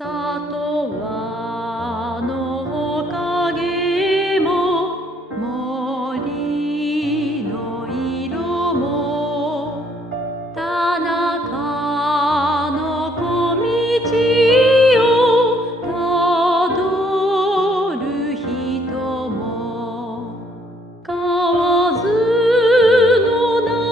里は